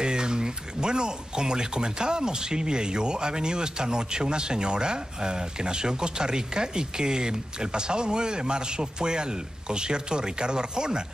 Eh, bueno, como les comentábamos Silvia y yo, ha venido esta noche una señora eh, que nació en Costa Rica y que el pasado 9 de marzo fue al concierto de Ricardo Arjona,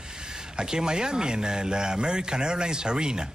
aquí en Miami, en el American Airlines Arena.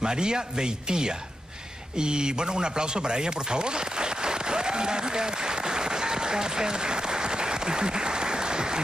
María Beitía. Y bueno, un aplauso para ella, por favor. Gracias. Gracias.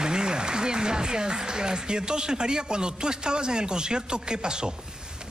Bienvenida. Bien, gracias. gracias. Y entonces, María, cuando tú estabas en el concierto, ¿qué pasó?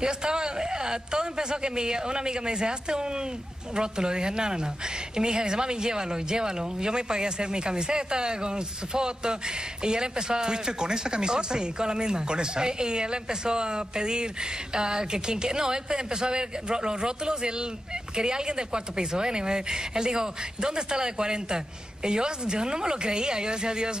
Yo estaba, eh, todo empezó que mi, una amiga me dice, hazte un rótulo. Dije, no, no, no. Y mi hija me dice, mami, llévalo, llévalo. Yo me pagué a hacer mi camiseta con su foto. Y él empezó a... ¿Fuiste con esa camiseta? Oh, sí, con la misma. ¿Con esa? Y, y él empezó a pedir ah, que quien... que- no, él pe- empezó a ver los rótulos y él quería alguien del cuarto piso. ¿eh? Y me- él dijo, ¿dónde está la de 40? Y yo, yo no me lo creía. Yo decía, Dios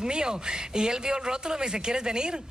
mío. Y él vio el rótulo y me dice, ¿quieres venir?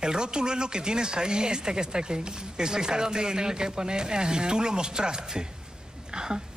El rótulo es lo que tienes ahí. Este que está aquí. Ese no sé dónde lo cartel. tengo que poner. Y Ajá. tú lo mostraste.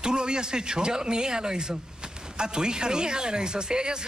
¿Tú lo habías hecho? Yo, mi hija lo hizo. Ah, tu hija lo Mi hija hizo. me lo hizo, sí, ellos...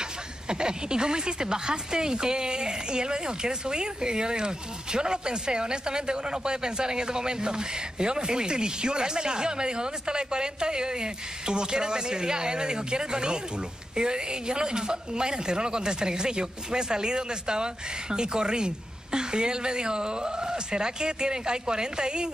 ¿Y cómo hiciste? ¿Bajaste? y cómo- Eh, y él me dijo, ¿quieres subir? Y yo le digo, yo no lo pensé, honestamente uno no puede pensar en ese momento. Y yo me fui. Él te eligió al Él me eligió y me dijo, ¿dónde está la de 40? Y yo dije, Tú mostrabas ¿quieres venir? el, Ya, él me dijo, ¿quieres venir? rótulo. Y yo, y yo no, yo- imagínate, no lo contesté ni que sí. Yo me salí de donde estaba y corrí. Y él me dijo, ¿será que tienen, hay 40 ahí?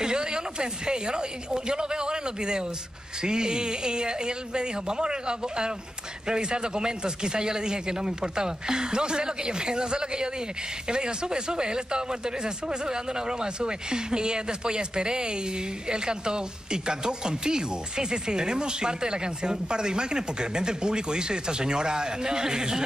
Y yo, yo no pensé, yo, no, yo lo veo ahora en los videos. Sí. Y, y- y él me dijo, vamos a, a- a revisar documentos. Quizá yo le dije que no me importaba. No sé lo que yo no sé lo que yo dije. Y me dijo, sube, sube. Él estaba muerto de risa, sube, sube, dando una broma, sube. Y eh, después ya esperé y él cantó. Y cantó contigo. Sí, sí, sí, Tenemos parte de la canción. un par de imágenes porque de repente el público dice, esta señora, No. es, es-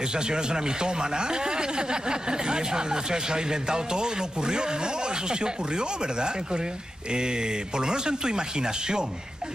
esta señora es una mitómana. eso se ha inventado todo, no ocurrió. No, eso sí ocurrió, ¿verdad? Sí ocurrió. Eh, por lo menos en tu imaginación.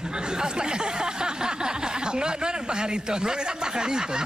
No, no era el pajarito. No era pajarito.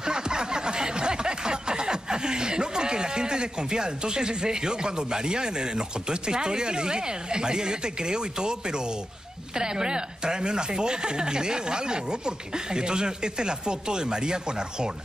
No, porque la gente es desconfiada. Entonces, Sí, sí, sí. yo cuando María eh, nos contó esta Claro, historia, le dije, ver. María, yo te creo y todo, pero Trae pruebas. tráeme una foto, un video, algo, ¿no? Porque. y entonces, esta es la foto de María con Arjona.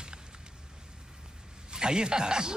Ahí estás.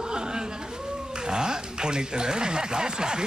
Ah, con el- eh, un aplauso, sí.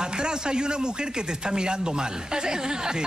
Atrás hay una mujer que te está mirando mal. Sí.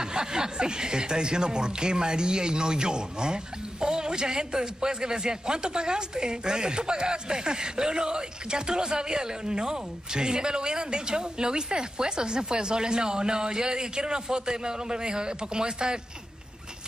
Te está diciendo por qué María y no yo, ¿no? Hubo mucha gente después que me decía, ¿cuánto pagaste? ¿Cuánto Eh. tú pagaste? Le digo, no, ya tú lo sabías. Le digo, no. Sí. Y si me lo hubieran dicho, ¿Lo viste después o se fue solo? ese No, momento? no, yo le dije, quiero una foto y me- el hombre me dijo, pues como esta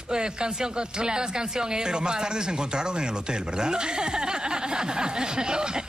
eh, canción, con Claro. tras canción, ellos Pero no más tarde se encontraron en el hotel, ¿verdad?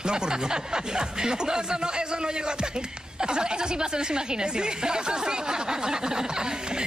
No ocurrió. No, eso no, eso no llegó a tanto. Eso, eso sí pasó en su imaginación.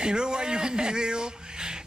Y luego hay un video.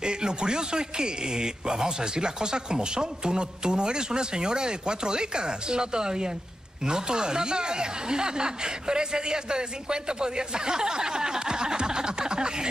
eh, lo curioso es que, eh, vamos a decir las cosas como son. Tú no, tú no eres una señora de cuatro décadas. No todavía. No No todavía. todavía. Pero ese día hasta de 50 podía ser.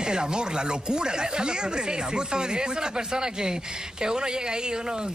El amor, la locura, la fiebre sí, del amor. sí, Estaba Es una persona que, que uno llega ahí, uno,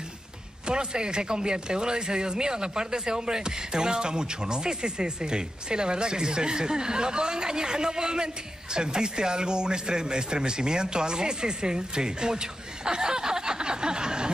uno se, se convierte. Uno dice, Dios mío, la parte de ese hombre. Te gusta mucho, ¿no? Sí, sí, sí, sí. Sí. Sí, la verdad que Sí, sí. se- se- No puedo engañar, no puedo mentir. ¿Sentiste algo, un estre- estremecimiento, algo? Sí, sí, sí. Sí. Mucho.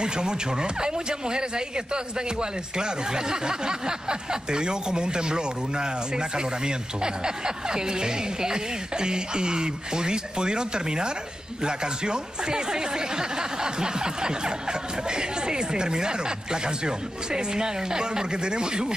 Mucho, mucho, ¿no? Hay muchas mujeres ahí que todas están iguales. Claro, claro. claro. Te dio como un temblor, una, Sí, un sí. acaloramiento. una- Qué bien, qué bien. ¿Y, y pudis- pudieron terminar la canción? Sí, sí, sí. Sí, sí. Terminaron la canción. Sí. Terminaron. Bueno, porque tenemos un,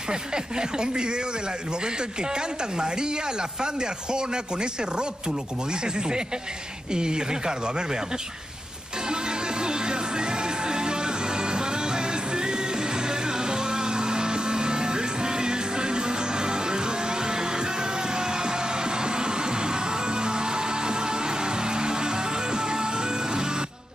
un video del momento en que cantan María, la fan de Arjona, con ese rótulo, como dices tú. Y Ricardo, a ver, veamos.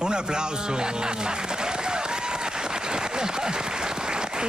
Un aplauso.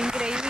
Increíble.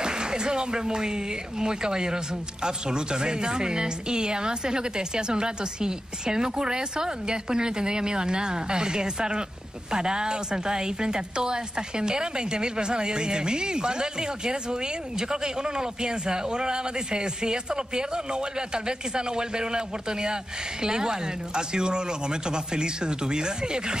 Es un hombre muy, muy caballeroso. Absolutamente. Sí. Y además es lo que te decía hace un rato, si, si a mí me ocurre eso, ya después no le tendría miedo a nada, Ah. porque estar parada o sentada ahí frente a toda esta gente. Eran 20 mil personas. Yo 20 dije, mil, cuando claro. él dijo, ¿quieres subir? Yo creo que uno no lo piensa. Uno nada más dice, si esto lo pierdo, no vuelve, a- tal vez quizá no vuelve a una oportunidad Claro. igual. ¿Ha sido uno de los momentos más felices de tu vida? Sí, yo creo que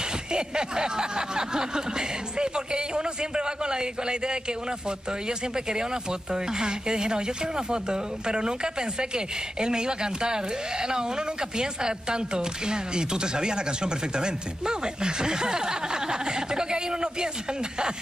sí. sí, porque uno siempre va con la, con la idea de que una foto. Y yo siempre quería una foto. Y yo dije, no, yo quiero una foto. Pero nunca pensé que él me iba a cantar. No, uno nunca piensa tanto. Y tú te sabías la canción perfectamente. Más o menos. yo creo que ahí uno no piensa en nada.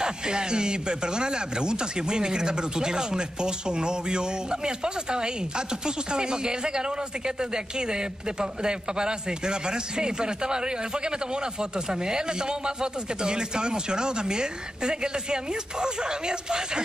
Y pe- perdona la pregunta si es muy indiscreta, pero tú No, tienes un esposo, un novio. No, mi esposo estaba ahí. Ah, tu esposo estaba sí, ahí. porque él se ganó unos tiquetes de aquí, de, de, pa- de paparazzi. ¿De paparazzi? Sí, pero estaba arriba. Él fue el que me tomó unas fotos también. Él me tomó más fotos que todos. ¿Y él estaba emocionado también? Dicen que él decía, mi esposa, mi esposa.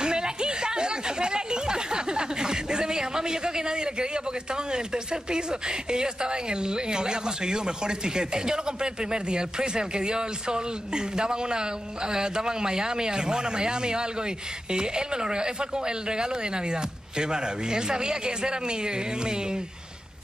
¡Me la quita! ¡Me la quita! Dice mi hija, mami, yo creo que nadie le creía porque estaban en el tercer piso y yo estaba en el... En Tú el habías conseguido mejores tiquetes. Eh, yo lo compré el primer día, el pre-sale que dio el sol, daban una, ah, daban Miami, Arjona. Miami o algo y, y él me lo regaló, él fue como el regalo de Navidad. Qué maravilla. Él sabía que ese era mi, mi,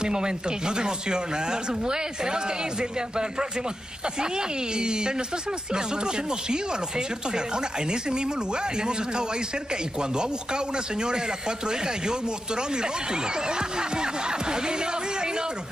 mi momento. Qué ¿No te emociona? Por supuesto. Tenemos que ir, Silvia, para el próximo. Sí, Y pero nosotros hemos ido. Nosotros hemos ido a los Sí, conciertos sí. de Arjona en ese mismo lugar y hemos estado ahí cerca. Y cuando ha buscado una señora de las cuatro décadas, yo he mostrado mi rótulo. A mí, Y no, a mí, a y mí, no. pero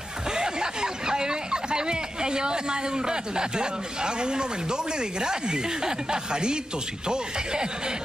Llevado más de un rótulo. Yo pero- hago uno el doble de grande, pajaritos y todo.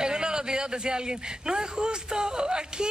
En uno de los videos decía alguien, no es justo aquí.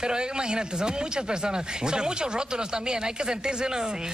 Pero imagínate, son muchas personas. Son muchos rótulos también. Hay que sentirse uno. Sí.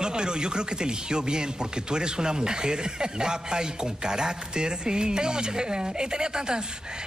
No, pero yo creo que te eligió bien porque tú eres una mujer guapa y con carácter. Sí. Tengo mucho que Y tenía tantas,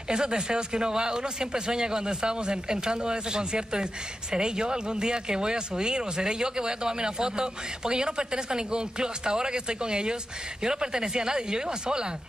esos deseos que uno va, uno siempre sueña cuando estábamos en- entrando a ese concierto, es, ¿seré yo algún día que voy a subir o seré yo que voy a tomarme una foto? Porque yo no pertenezco a ningún club, hasta ahora que estoy con ellos, yo no pertenecía a nadie, yo iba sola.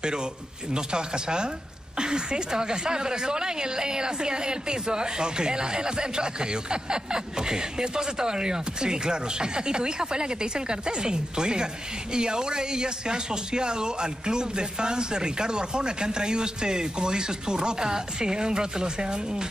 Pero, ¿no estabas casada? Sí, estaba casada, pero sola en el, en el, en el piso, ¿eh? Ok. en, la, en la central. Ok, ok, ok. Mi esposa estaba arriba. Sí, claro, sí. ¿Y tu hija fue la que te hizo el cartel? Sí. Tu hija. Y ahora ella se ha asociado al club de fans de Ricardo Arjona que han traído este, como dices tú, rótulo. Ah, sí, un rótulo, o sea, un-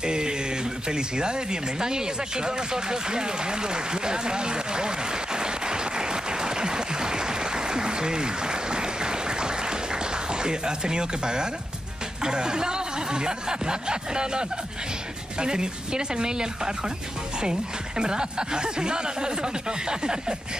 Eh, felicidades, bienvenidos. Están ellos aquí con nosotros, Los miembros del club de fans de Arjona. Sí. Eh, ¿Has tenido que pagar para afiliar? No, no, no. ¿Has ¿Tienes, teni- ¿Tienes el mail de Arjona? Sí. ¿En verdad? ¿Ah, sí? No, no, no, no, no.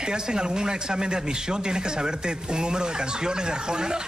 ¿Te hacen algún examen de admisión? ¿Tienes que saberte un número de canciones de Arjona?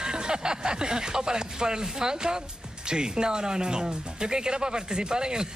¿O para, para el fan club? Sí. No, no, no, No, no. no. Yo creí que era para participar en el...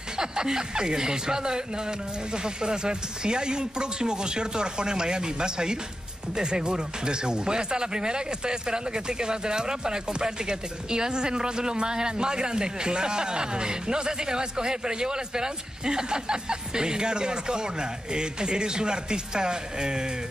En el concierto. Cuando- no, no, eso fue pura suerte. Si hay un próximo concierto de Arjona en Miami, ¿vas a ir? De seguro. De seguro. Voy a estar la primera que estoy esperando que Ticketmaster abra para comprar el tiquete. Y vas a hacer un rótulo más grande. Más grande. Claro. No sé si me va a escoger, pero llevo la esperanza. Ricardo. Arjona, eh, eres un artista eh,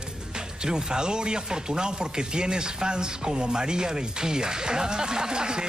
triunfador y afortunado porque tienes fans como María Beitía. ¿ah? Sí.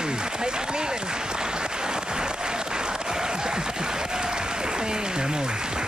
Mi amor.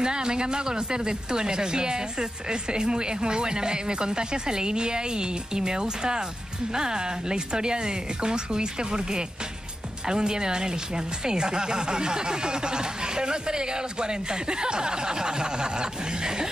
Nada, me ha encantado conocerte. Tu energía es, gracias. es, es- es muy, es muy buena. Me, me contagias alegría y, y me gusta nada, la historia de cómo subiste porque algún día me van a elegir a mí. Sí, sí, ir. Pero no espere llegar a los 40.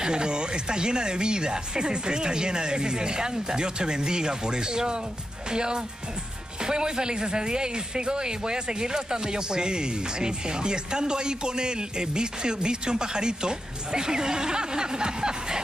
Pero está llena de vida. Sí, sí, sí. Está llena de Sí, sí, vida. me encanta. Dios te bendiga por eso. Yo, yo fui muy feliz ese día y sigo y voy a seguirlo hasta donde yo pueda. Sí, sí. Buenísimo. Y estando ahí con él, eh, ¿viste, ¿viste un pajarito?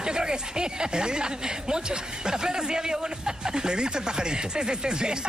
Yo creo que sí. ¿Eh? Muchos. Pero sí había uno. ¿Le viste el pajarito? Sí, sí, sí. sí.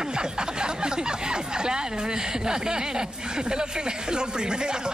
Claro, lo primero. Es lo primero. Lo primero.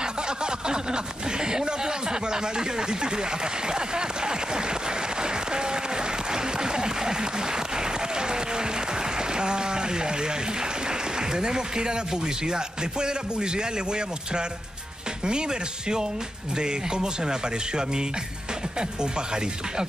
Un aplauso para María Beitía. Tenemos que ir a la publicidad. Después de la publicidad les voy a mostrar mi versión de cómo se me apareció a mí un pajarito. Ah,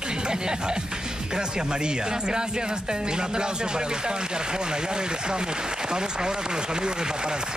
Gracias, María. Gracias a ustedes. Un aplauso para los fans de Arjona. Ya regresamos. Vamos ahora con los amigos de Paparazzi.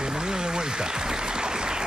Bienvenidos de vuelta.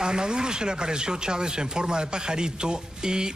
A Maduro se le apareció Chávez en forma de pajarito y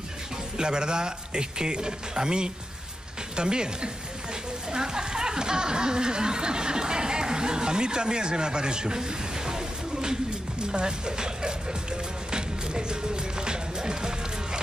la verdad es que a mí también. A mí también se me apareció.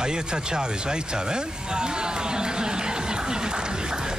Ahí está Chávez, ahí está, ¿ven?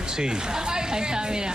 Sí. Ahí está, mira.